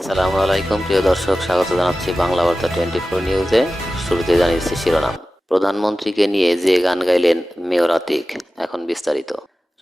আসসালামু আলাইকুম, প্রিয় দর্শক, স্বাগত জানাচ্ছি বাংলা বার্তা টোয়েন্টি ফোর নিউজে। শুরুতে জানিয়েছি শিরোনাম। প্রধানমন্ত্রীকে নিয়ে যে গান গাইলেন মেয়র আতিক, এখন বিস্তারিত।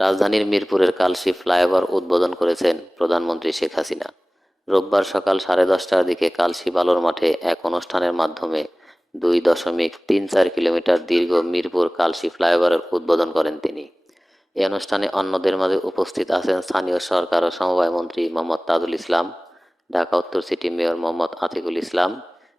রাজধানীর মিরপুরের কালশি ফ্লাইওভার উদ্বোধন করেছেন প্রধানমন্ত্রী শেখ হাসিনা। রোববার সকাল সাড়ে দশটার দিকে কালশি বালুর মাঠে এক অনুষ্ঠানের মাধ্যমে দুই দশমিক তিন চার কিলোমিটার দীর্ঘ মিরপুর কালশি ফ্লাইওভারের উদ্বোধন করেন তিনি। এই অনুষ্ঠানে অন্যদের মাঝে উপস্থিত আছেন স্থানীয় সরকার ও সমবায় মন্ত্রী মোহাম্মদ তাজুল ইসলাম ঢাকা উত্তর city mayor Mohammad Atiqul Islam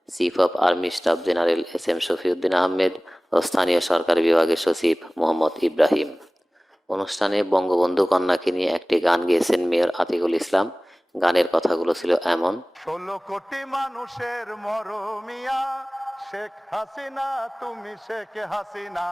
chief of army staff general S M Shafiuddin Ahmed ও স্থানীয় সরকার বিভাগের সচিব মোহাম্মদ ইব্রাহিম। অনুষ্ঠানে বঙ্গবন্ধু কন্যাকে নিয়ে একটি গান গেয়েছেন মেয়র আতিকুল ইসলাম। গানের কথাগুলো ছিল এমন ষোলো কোটি মানুষের মরমিয়া শেখ হাসিনা তুমি শেখ হাসিনা।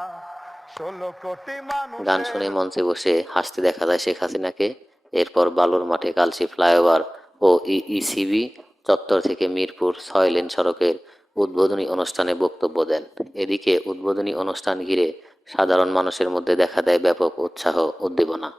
ষোলো কোটি মানুষ গান শুনে মঞ্চে বসে হাসতে দেখা যায় শেখ হাসিনাকে। এরপর বালুর মাঠে কালশি ফ্লাইওভার ও ইসিবি চত্বর থেকে মিরপুর ছয় লেন সড়কের উদ্বোধনী অনুষ্ঠানে বক্তব্য দেন। এদিকে উদ্বোধনী অনুষ্ঠান ঘিরে সাধারণ মানুষের মধ্যে দেখা দেয় ব্যাপক উৎসাহ, উদ্দীপনা।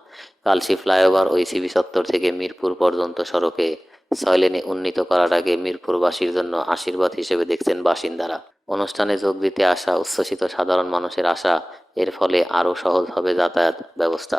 কালশি ফ্লাইওভার ও ইসিবি চত্বর থেকে মিরপুর পর্যন্ত সড়কে ছয় লেনে উন্নীত করার আগে মিরপুরবাসীর জন্য আশীর্বাদ হিসেবে দেখছেন বাসিন্দারা। অনুষ্ঠানে যোগ দিতে আসা উচ্ছ্বসিত সাধারণ মানুষের আশা এর ফলে আরও সহজ হবে যাতায়াত ব্যবস্থা।